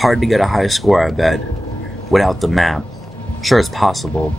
Hard to get a high score, I bet, without the map. Sure, it's possible.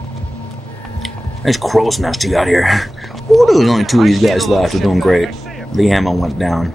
Nice crow's nest you got here. Ooh, there's only two of these guys left. They're doing great. The ammo went down.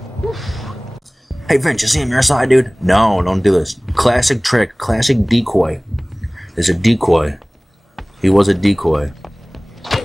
Hey, Vince, you see him your side, dude? No, don't do this. Classic trick. Classic decoy. There's a decoy. He was a decoy.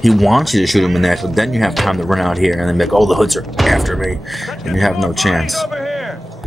He wants you to shoot him in that, but then you have time to run out here and then be like, oh, the hoods are after me. And you have no chance.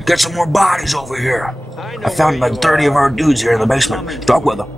Get some more bodies over here. I found like 30 of our dudes here in the basement. Talk with them.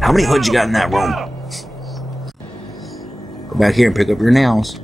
How many hoods you got in that room? Go back here and pick up your nails.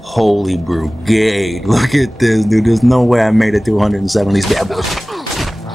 Holy brigade. Look at this, dude. There's no way I made it to 107 these bad boys.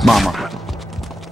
Mama.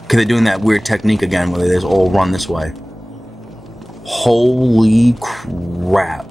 Okay, they're doing that weird technique again where they just all run this way. Holy crap.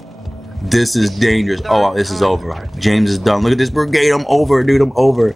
This is dangerous. Oh, this is over. James is done. Look at this brigade. I'm over, dude. I'm over.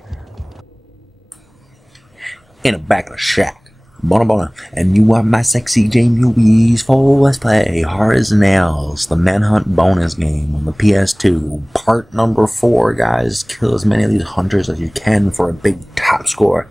In the back of the shack. Bona bona. And you are my sexy James Ubies for Let's Play Hard as Nails, the Manhunt bonus game on the PS2. Part number four, guys. Kill as many of these hunters as you can for a big top score.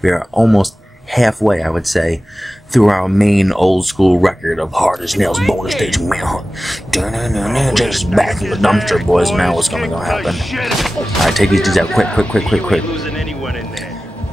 We are almost halfway, I would say, through our main old school record of Hard as Nails bonus stage manhunt. Just back in the dumpster, boys. Man, what's gonna happen? Alright, take these dudes out quick, quick, quick, quick, quick.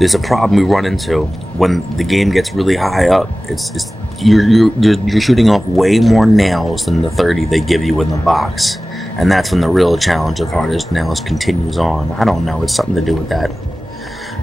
There's a problem we run into when the game gets really high up. It's, it's you're, you're, you're shooting off way more nails than the 30 they give you in the box. And that's when the real challenge of Hard as Nails continues on. I don't know, it's something to do with that. Alright,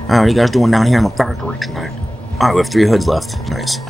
what are you guys doing down here in the factory tonight? Alright, we have three hoods left. Nice.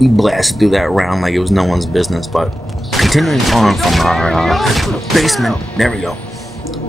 We blasted through that round like it was no one's business, but continuing on from our uh, basement. There we go.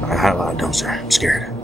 I had a lot of dumpster. I'm scared.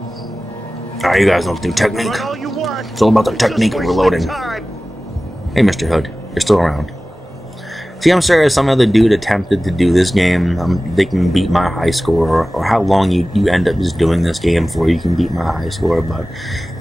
Alright, you guys don't do technique. It's all about the technique of reloading. Hey, Mr. Hood. You're still around. See, I'm sure if some other dude attempted to do this game, um, they can beat my high score, or, or, how long you, you end up just doing this game for, you can beat my high score, but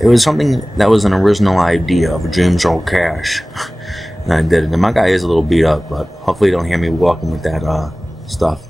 it was something that was an original idea of James Earl Cash, and I did it. And my guy is a little beat up, but hopefully you don't hear me walking with that uh, stuff.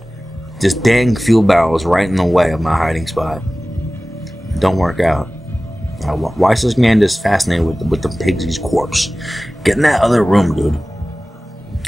Just dang fuel barrels right in the way of my hiding spot. Don't work out. Uh, why is this man just fascinated with, with the Piggsy's corpse? Get in that other room, dude.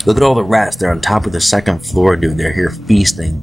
Look at all the rats. They're on top of the second floor, dude. They're here feasting.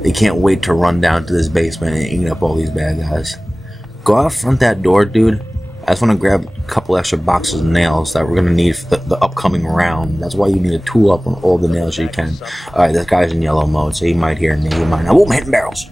They can't wait to run down to this basement and eat up all these bad guys. Go out front that door, dude. I just want to grab a couple extra boxes of nails that we're going to need for the, the, upcoming round. That's why you need to tool up on all the nails you can. Alright, this guy's in yellow mode, so he might hear me. He might not. Oh, I'm hitting barrels.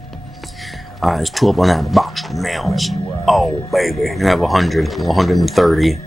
Alright, let's tool up on that box of nails. Oh, baby. You have 100, 130.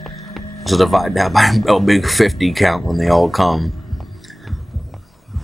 So divide that by a big 50 count when they all come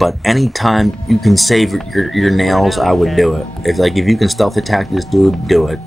but anytime you can save your, your nails, I would do it. If like if you can stealth attack this dude, do it.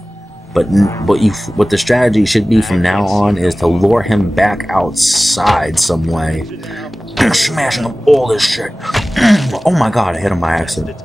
But what you what the strategy should be from now on is to lure him back outside some way, smashing up all this shit. oh my god, I hit him by accident.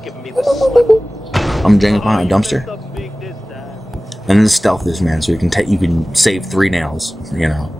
I'm James behind a dumpster, and then stealth this man so you can take you can save three nails. You know.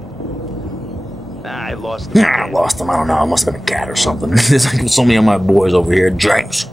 I lost him. I lost them. I don't know. I must have been a cat or something. There's like so many of my boys over here. James,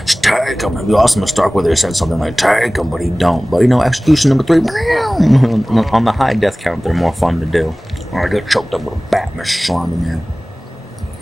just take him. It'd be awesome if Starkweather said something like take him, but he don't. But you know, execution number three. On the high death count, they're more fun to do. Or I get choked up with a bat, Mr. Slimy Man.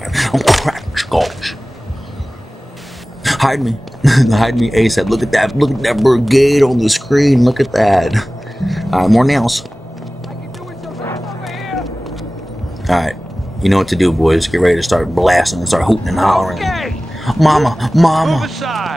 I'm cracking skulls. Hide me. Hide me ASAP. Look at that. Look at that brigade on the screen. Look at that. Alright, more nails. Alright, you know what to do, boys. Get ready to start blasting and start hooting and hollering. Okay. Mama, mama.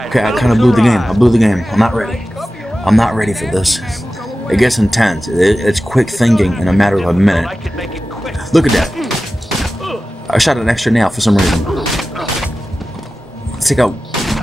Okay, I kind of blew the game. I blew the game. I'm not ready. I'm not ready for this. It gets intense. it's quick thinking in a matter of a minute. Look at that. I shot an extra nail for some reason. Let's take out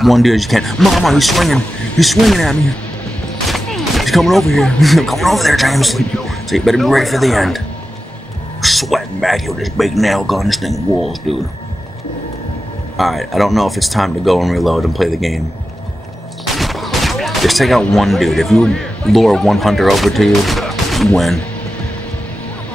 one dude as you can. Mama, he's swinging. He's swinging at me. He's coming over here. coming over there, James. So you better be ready for the end sweating back here with this big nail gun. This thing walls, dude. Alright, I don't know if it's time to go and reload and play the game. Just take out one dude. If you lure one hunter over to you, you win.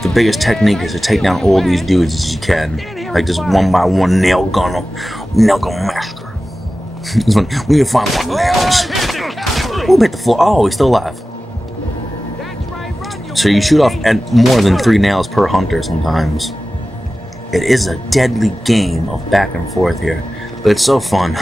The biggest technique is to take down all these dudes as you can. Like just one by one nail gun, nail gun master. we can find one nails. We'll hit the floor. Oh, he's still alive. So you shoot off at more than three nails per hunter sometimes. It is a deadly game of back and forth here, but it's so fun.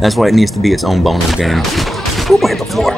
That's why it needs to be its own bonus game. Who hit the floor.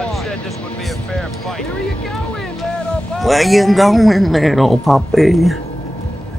Where you going, little puppy?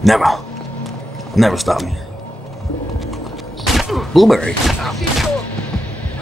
Never. Never stop me. Blueberry.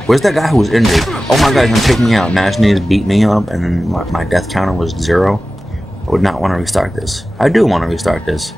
Where's that guy who was injured? Oh my god, he's gonna take me out. He just beat me up and my, my death counter was zero. I would not want to restart this. I do want to restart this.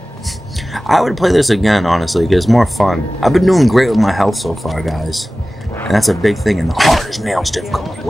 I would play this again, honestly, because it's more fun. I've been doing great with my health so far, guys. And that's a big thing in the hardest nails difficulty.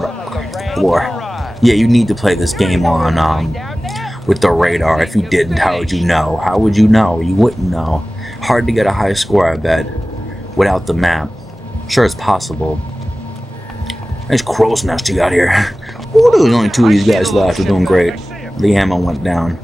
Or, yeah, you need to play this game on, um, with the radar. If you didn't, how would you know? How would you know? You wouldn't know. Hard to get a high score, I bet, without the map. Sure, it's possible. Nice crow's nest you got here. Ooh, there's only two of these guys left. We're doing great. The ammo went down.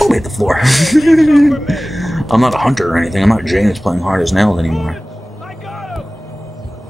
Oh, hit the floor. I'm not a hunter or anything. I'm not James playing hard as nails anymore.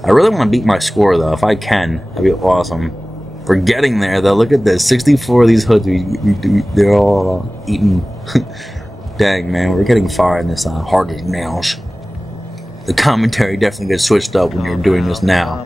I really want to beat my score though. If I can, that'd be awesome. We're getting there though. Look at this. 64 of these hoods. We, we, we, they're all eaten. Dang man, we're getting far in this uh, hard as nails. The commentary definitely gets switched up when you're doing this now.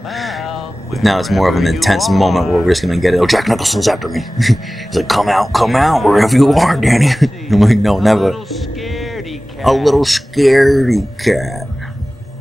Now it's more of an intense moment where we're just gonna get it. Oh, Jack Nicholson's after me. He's like, "Come out, come out, wherever you are, Danny." I'm like, "No, never." A little scaredy cat,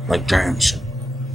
like James.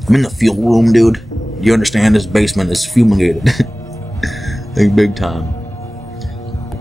I'm in the fuel room, dude. You understand? This basement is fumigated, like big time.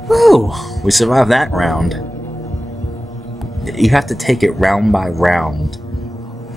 Woo! We survived that round. You have to take it round by round.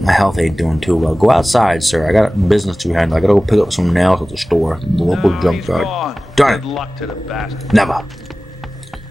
My health ain't doing too well. Go outside, sir. I got business to handle. I gotta go pick up some nails at the store, the local he's junkyard. Darn it. luck to the bastard. Never.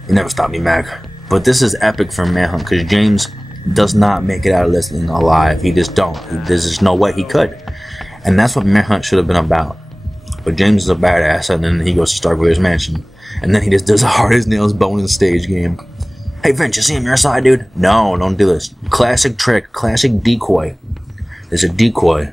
You never stop me, Mac. But this is epic for Manhunt because James does not make it out of this thing alive. He just don't. He, there's just no way he could. And that's what Manhunt should have been about. But James is a badass, and then he goes to Starkweather's mansion. And then he just does a hard as nails bonus stage game. Hey, Vince, you see him your side, dude? No, don't do this. Classic trick, classic decoy. There's a decoy.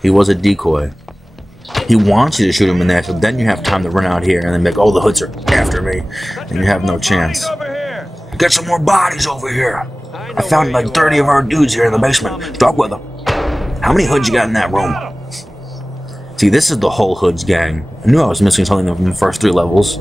He was a decoy. He wants you to shoot him in there, so then you have time to run out here and then be like, oh, the hoods are after me. And you have no chance. Get some more bodies over here. I, found like 30 of our dudes here in the basement. Talk with them. How many hoods you got in that room? See, this is the whole hoods gang. I knew I was missing something from the first three levels.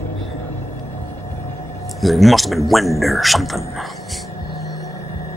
It must have been wind or something.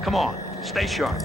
Come on. Stay sharp.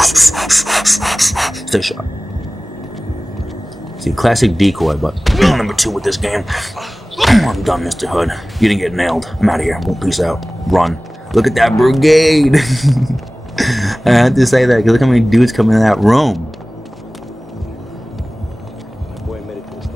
Stay sharp. See, classic decoy, but number two with this game. I'm done, Mr. Hood. You didn't get nailed. I'm out of here. Peace out. Run. Look at that brigade. I had to say that because look how many dudes come in that room.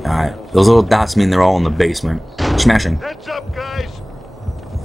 Alright, those little dots mean they're all in the basement. Smashing. Heads up, guys.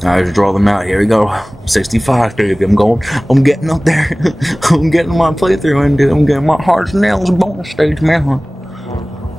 I just draw them out. Here we go. 65, baby. I'm going. I'm getting up there. I'm getting my playthrough in, dude. I'm getting my heart's nails bonus stage, man.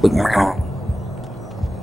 Look around.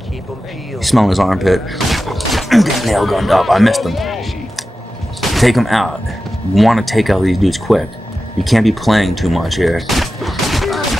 Keep them peeled. Smell his armpit. Get nail gunned up. I missed him. Take him out. You want to take out these dudes quick. You can't be playing too much here.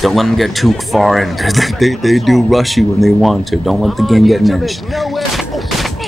Don't let them get too far in. they, they do rush you when they want to. Don't let the game get an inch.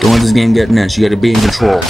Don't let this game get in. You gotta be in control.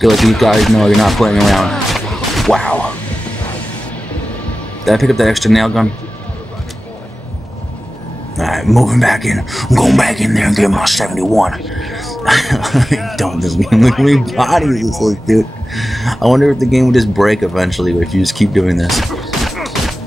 You let these guys know you're not playing around. Wow. Did I pick up that extra nail gun? Alright, moving back in. I'm going back in there and get my 71. Don't this game. Look how many bodies this looks, dude. I wonder if the game would just break eventually if you just keep doing this.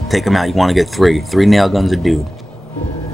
Take them out. You want to get three. Three nail guns a dude.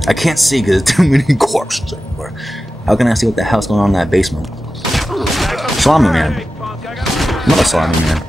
I can't see because there's too many corpses. How can I see what the hell's going on in that basement? Salami man. Big punk, I I'm not a salami man.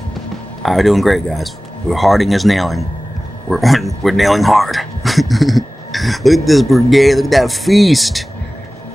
Alright, we're doing great, guys. We're harding as nailing. We're, we're, nailing hard. look at this brigade. Look at that feast.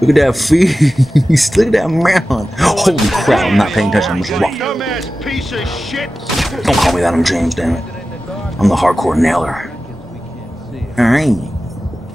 Look at that feast. look at that man. Holy crap, I'm not paying attention. I'm just shit! Don't call me that. I'm James, damn it. I'm the hardcore nailer. Alright.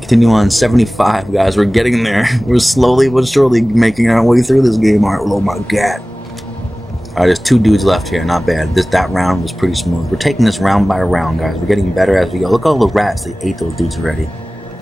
Continue on 75, guys. We're getting there. We're slowly but surely making our way through this game. Alright, oh my god. Alright, there's two dudes left here. Not bad. This That round was pretty smooth. We're taking this round by round, guys. We're getting better as we go. Look at all the rats. They ate those dudes already.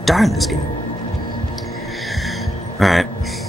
Darn this game. Alright,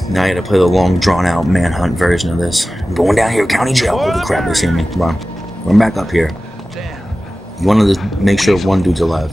now I gotta play the long drawn out manhunt version of this. I'm going down here, county jail. Holy crap, they see me. Come on. Run back up here. Damn. You wanna make sure one dude's alive.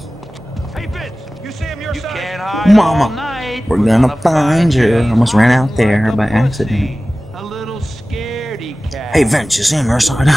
Mama, we're gonna find you. Almost ran out there by accident. A little cat. Hey Vince, you see him your side?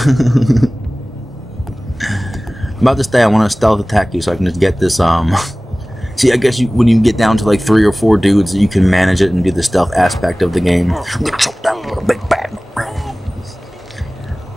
About this day, I want to stealth attack you so I can just get this. Um, see, I guess you, when you get down to like three or four dudes, you can manage it and do the stealth aspect of the game. Get choked down big bad.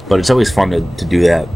But it's always fun to, to do that.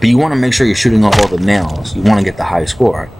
But you want to make sure you're shooting off all the nails. You want to get the high score.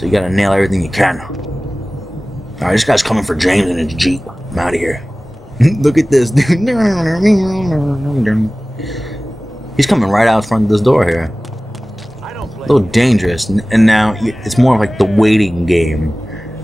So you got to nail everything you can. All right, this guy's coming for James in his jeep. I'm out of here. Look at this, dude. He's coming right out front of this door here. A little dangerous, and now it's more of like the waiting game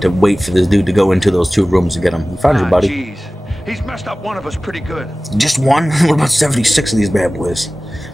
to wait for this dude to go into those two rooms to get him. You found your Ah, buddy. Jeez, he's messed up one of us pretty good. Just one? What about 76 of these bad boys?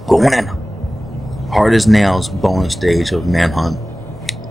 Going in. Hard as nails bonus stage of Manhunt.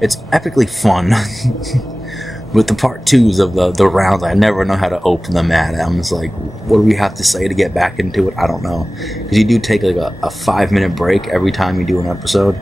It's epically fun. With the part twos of the, the rounds, I never know how to open them at. I'm just like, what do we have to say to get back into it? I don't know. Because you do take like a, a five minute break every time you do an episode.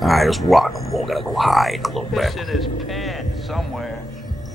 Alright, just rock and roll. Gotta go hide a little bit. In his pants somewhere.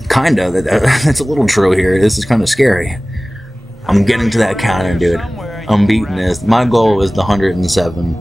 Kinda. That, that's a little true here. This is kind of scary. I'm getting to that counter, dude. I'm beating this. My goal is the 107,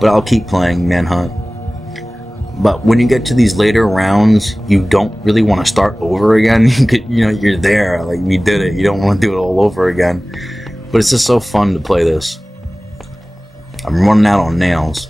but I'll keep playing Manhunt. But when you get to these later rounds, you don't really want to start over again. You know, you're there, like you did it. You don't want to do it all over again. But it's just so fun to play this. I'm running out on nails.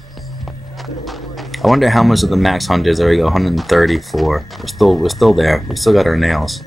I wonder how much of the max hunt is. There we go, 134. We're still, we're still there. We still got our nails.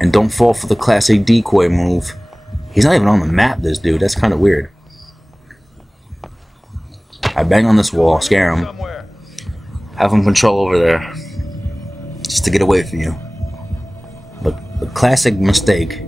And don't fall for the classic decoy move. He's not even on the map, this dude. That's kind of weird. I bang on this wall, scare him. Have him control over there, just to get away from you. But the classic mistake,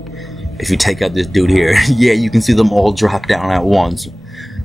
if you take out this dude here, yeah, you can see them all drop down at once.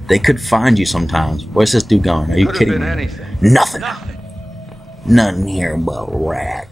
They could find you sometimes. Where's this dude going? Are you Could have kidding me? anything. Nothing. Nothing. Nothing here but rat.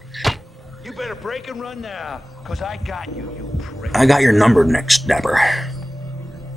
You better break and run now, cause I got you, you prick. I got your number next stabber.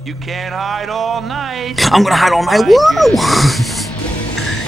You can't hide all night. I'm gonna hide all night. Whoa!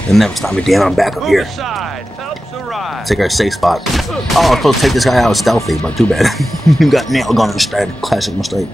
You'll never stop me, damn. I'm back up here. aside. Helps a ride. Take our safe spot. Oh, I was supposed to take this guy out stealthy, but too bad. you got nail gun instead. Classic mistake.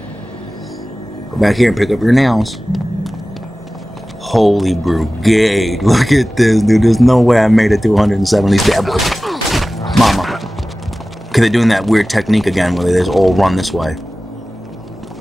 Go back here and pick up your nails. Holy brigade. Look at this, dude. There's no way I made it to 107 these bad boys. Mama. Okay, they're doing that weird technique again where they just all run this way.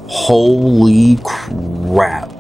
Holy crap.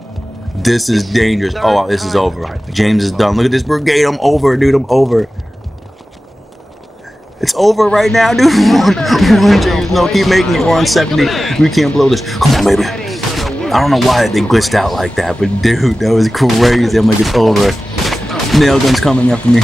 This is dangerous. Oh, this is over. James is done. Look at this brigade. I'm over, dude. I'm over. It's over right now, dude. Run, James. No, keep making it. We're on 70. We can't blow this. Come on, baby. I don't know why they glitched out like that, but dude, that was crazy. I'm like, it's over. Nail gun's coming after me.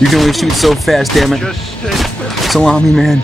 You can only shoot so fast, damn it. Salami, man.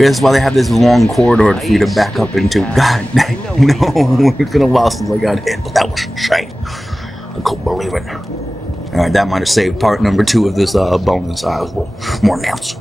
That's why they have this long corridor for you to back up into. God. No, it's been a while since I got hit, but that was insane. I couldn't believe it. Alright, that might have saved part number two of this uh, bonus. I was more nails.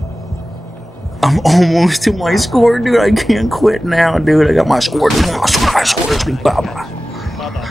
I'm almost to my score, dude. I can't quit now, dude. I got my score. dude. My score, my score. blah, blah.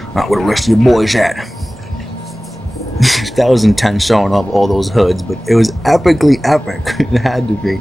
Alright, where the rest of your boys at? that was intense showing off all those hoods, but it was epically epic. it had to be.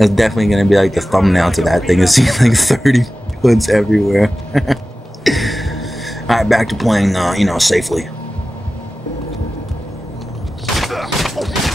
That's definitely gonna be like the thumbnail to that thing. Is see like 30 hoods everywhere. Alright, back to playing, uh, you know, safely.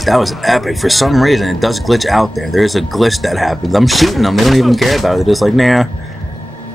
That was epic. For some reason, it does glitch out there. There is a glitch that happens. I'm shooting them. They don't even care about it. They're just like, nah.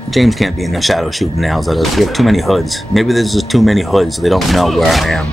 James can't be in the shadow shooting nails at us. We have too many hoods. Maybe there's just too many hoods, so they don't know where I am.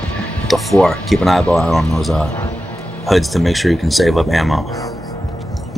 The floor. Keep an eyeball out on those uh, hoods to make sure you can save up ammo.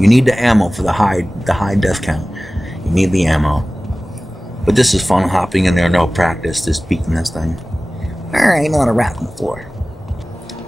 You need the ammo for the high the high death count. You need the ammo. But this is fun hopping in there, no practice, just beating this thing. Alright, not a rat on the floor.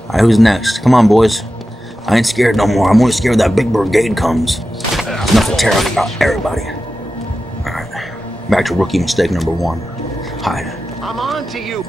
Alright, who's next? Come on, boys. I ain't scared no more. I'm only scared that big brigade comes. It's enough to tear up everybody. Alright. Back to rookie mistake number one. Hide. I'm on to you.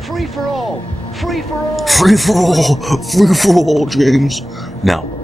Free for all. Free for all. Free for all! Free for all, James! No.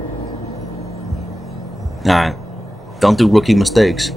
Alright. Don't do rookie mistakes.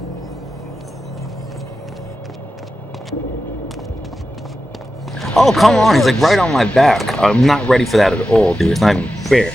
Oh, come on. He's like right on my back. I'm not ready for that at all, dude. It's not even fair.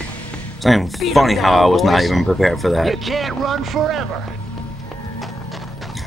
It's not even funny how I was not even prepared for that. You can't run forever.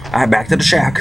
Alright, back to the shack.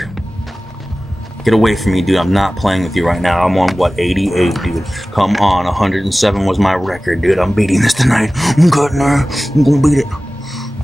Get away from me, dude. I'm not playing with you right now. I'm on, what, 88, dude. Come on. 107 was my record, dude. I'm beating this tonight. I'm getting there. I'm gonna beat it.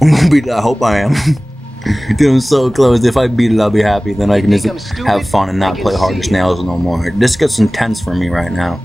I'm gonna beat it. I hope I am. dude, I'm so close. If I beat it, I'll be happy. Then I can just have fun and not play you. snails no more. This gets intense for me right now.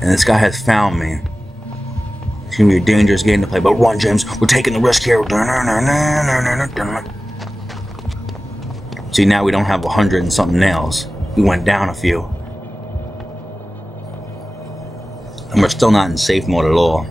And this guy has found me. It's gonna be a dangerous game to play, but run, James. We're taking the risk here. See, now we don't have a hundred and something nails. We went down a few. And we're still not in safe mode at all.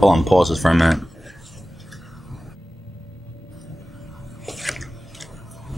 Hold on, pause this for a minute.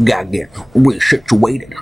Get resituated.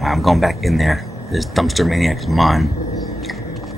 I'm going back in there. This dumpster maniac is mine.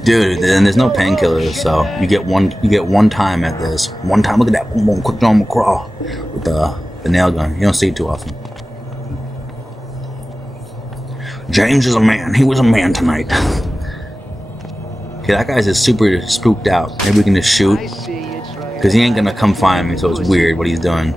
Dude, then there's no painkillers, so you get one you get one time at this. One time, look at that boom boom quick draw crawl with the the nail gun. You don't see it too often. James is a man. He was a man tonight. Okay, that guy's just super spooked out. Maybe we can just shoot. I see it's right. Because he ain't gonna come find me, so it's weird what he's doing.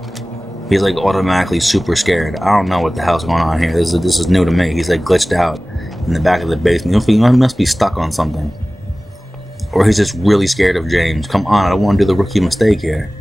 He's like automatically super scared. I don't know what the hell's going on here. This is this is new to me. He's like glitched out in the back of the basement. He must- be stuck on something. Or he's just really scared of James. Come on, I don't want to do the rookie mistake here.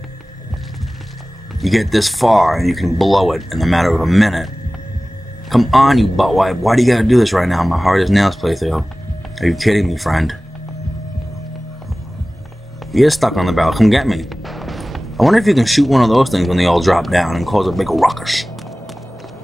You get this far and you can blow it in a matter of a minute. Come on, you butt wipe. Why do you gotta do this right now? My hard as nails playthrough. Are you kidding me, friend? He is stuck on the barrel. Come get me. I wonder if you can shoot one of those things when they all drop down and cause a big ruckus.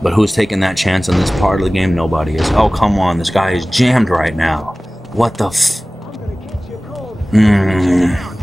But who's taking that chance in this part of the game? Nobody is. Oh, come on. This guy is jammed right now. What the f... Mmm.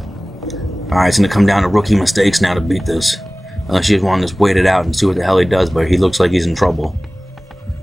Alright, it's gonna come down to rookie mistakes now to beat this. Unless you just want to just wait it out and see what the hell he does, but he looks like he's in trouble.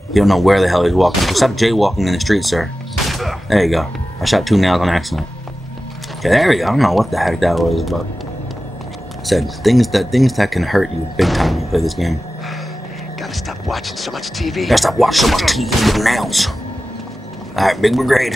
You don't know where the hell he's walking. Stop jaywalking in the street, sir. There you go. I shot two nails on accident. Okay, there we go. I don't know what the heck that was, but said things that things that can hurt you big time when you play this game. Gotta stop watching so much TV. Gotta stop watching so much TV with nails. Alright, big brigade.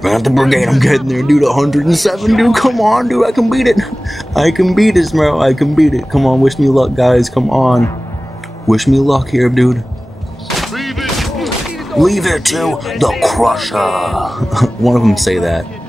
Run out the brigade, I'm getting there, dude. 107, dude. Come on, dude. I can beat it. I can beat this, bro. I can beat it. Come on, wish me luck, guys. Come on. Wish me luck here, dude. Leave it to the Crusher. One of them say that.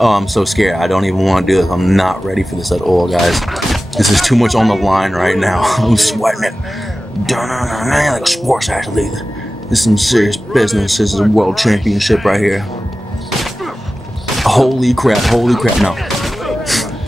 Oh, I'm so scared. I don't even want to do this. I'm not ready for this at all, guys. This is too much on the line right now. I'm sweating it. Like a sports athlete. This is some serious business. This is a world championship right here. Holy crap! Holy crap! No,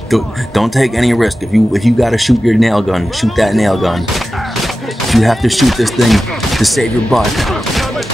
don't, don't take any risk. If you if you gotta shoot your nail gun, shoot that nail gun. If you have to shoot this thing to save your butt,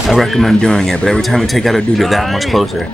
I recommend doing it. But every time you take out a dude, you're that much closer.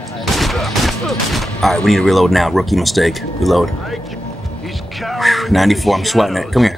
All right, we need to reload now. Rookie mistake. Reload. 94. I'm sweating it. Come here.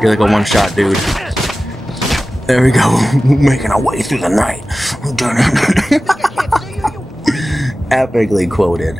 You're like a one-shot dude. There we go. Making our way through the night. Epically quoted.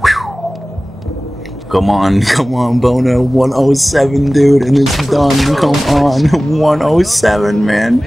Whew. Come on, come on, Bono. 107, dude, and it's done. Come on. 107, man.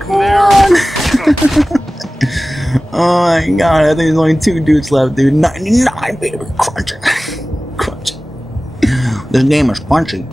Come on. Oh my god, I think there's only two dudes left, dude. 99, baby. Crunch it. Crunch it. This game is crunchy.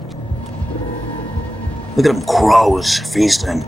Look at them crows feasting.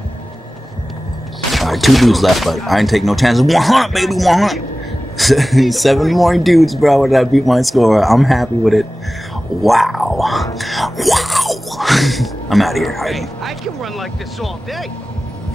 Alright, two dudes left, but I didn't take no chances. 100, baby, 100. Seven more dudes, bro, and I beat my score. I'm happy with it. Wow. Wow. I'm out of here, hiding. I can run like this all day.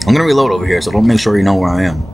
I'm gonna reload over here, so don't make sure you know where I am.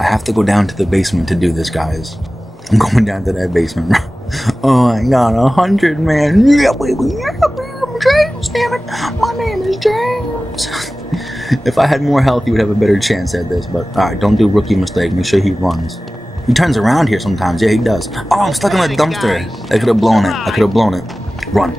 I have to go down to the basement to do this, guys. I'm going down to that basement. oh my god, a hundred man. Yeah, baby. Yeah, baby. I'm James, damn it. My name is James. if I had more health, you would have a better chance at this. But alright, don't do rookie mistake. Make sure he runs. He turns around here sometimes. Yeah, he does. Oh, I'm stuck in the dumpster. I could have blown it. I could have blown it. Run.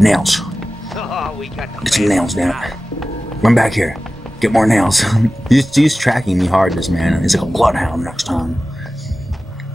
Nails. Oh, we got the Get some nails, damn it. Run back here. Get more nails. he's, he's tracking me hard, this man. He's like a bloodhound next time.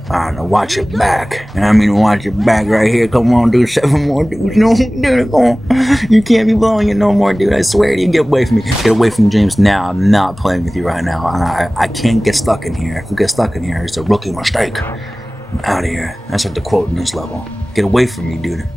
I don't know, watch your back. And I mean, watch your back right here. Come on, dude. Seven more dudes. No, dude, come on. You can't be blowing it no more, dude. I swear to you, get away from me. Get away from James now. I'm not playing with you right now. I, I can't get stuck in here. If we get stuck in here, it's a rookie mistake. I'm out of here. That's like the quote in this level. Get away from me, dude.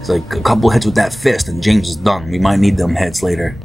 It's like a couple hits with that fist, and James is done. We might need them heads later.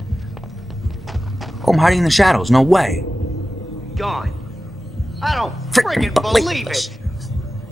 Oh, I'm hiding in the shadows. No way. Gone. I don't freaking believe believe it.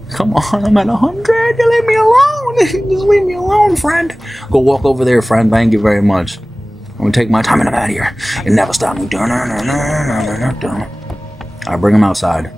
Come on, I'm at 100. You leave me alone. Just leave me alone, friend. Go walk over there, friend. Thank you very much. I'm gonna take my time and I'm out of here. You never stop me. I bring him outside.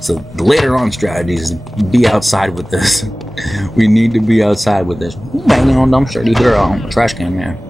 So the later on strategy is be outside with this. we need to be outside with this. Banging on dumpster, dude. They're on trash can, man.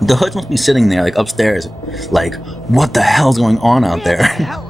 The hoods must be sitting there, like upstairs. Like, what the hell's going on out there?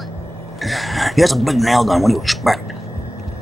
He has a big nail gun. What do you expect?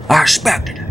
I expected it.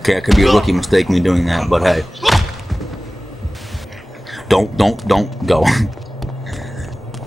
Okay, I could be a rookie mistake me doing that, but hey. Don't, don't, don't go.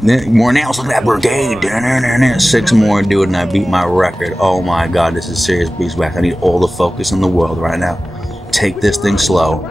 More nails. Look at that brigade. Six more, dude, and I beat my record. Oh my god, this is serious beeswax. I need all the focus in the world right now. Take this thing slow.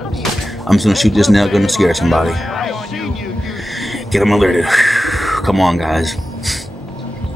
I'm just gonna shoot this nail gun to scare somebody. Get them alerted. Come on, guys.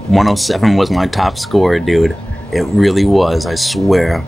107 was my top score, dude. It really was. I swear.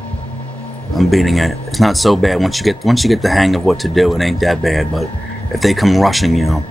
I'm beating it. It's not so bad once you get once you get the hang of what to do. It ain't that bad. But if they come rushing you, know,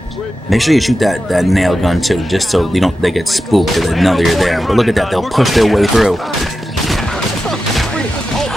make sure you shoot that that nail gun too, just so you don't they get spooked or they know you're there. But look at that. They'll push their way through.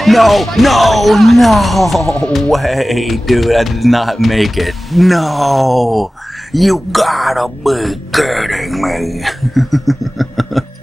No, no, no way, dude. I did not make it. No. You gotta be kidding me.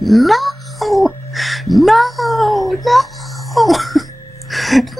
no. No, no.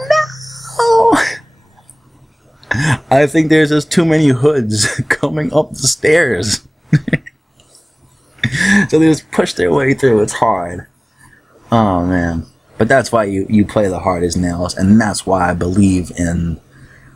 No. I think there's just too many hoods coming up the stairs. so they just push their way through. It's hard. Oh man. But that's why you, you play the hardest nails, and that's why I believe in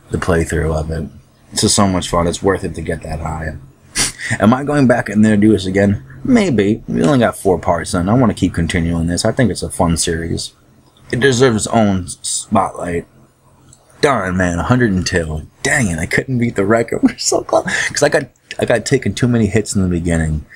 the playthrough of it. It's just so much fun. It's worth it to get that high. Am I going back in there to do this again? Maybe. We only got four parts, and I want to keep continuing this. I think it's a fun series. It deserves its own spotlight. Darn man, 102. Dang it, I couldn't beat the record. We're so close. Because I got I got taken too many hits in the beginning.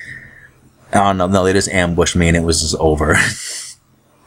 Oh, I don't know. No, they just ambushed me, and it was just over.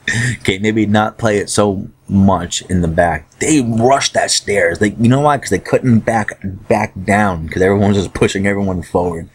okay, maybe not play it so much in the back. They rushed that stairs. They, you know why? Because they couldn't back back down because everyone was just pushing everyone forward.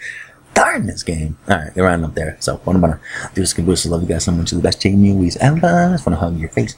Darn this game. All right, they're running up there. So, what I'm gonna do is boost. Love you guys so much. You're the best J movies ever. I just wanna hug your face.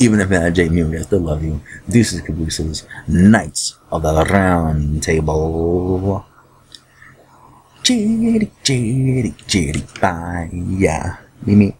Even if not J Mew, I still love you. Deuces Cabooses, Knights of the Round Table. Jitty, jitty, jitty, bye. Yeah. Me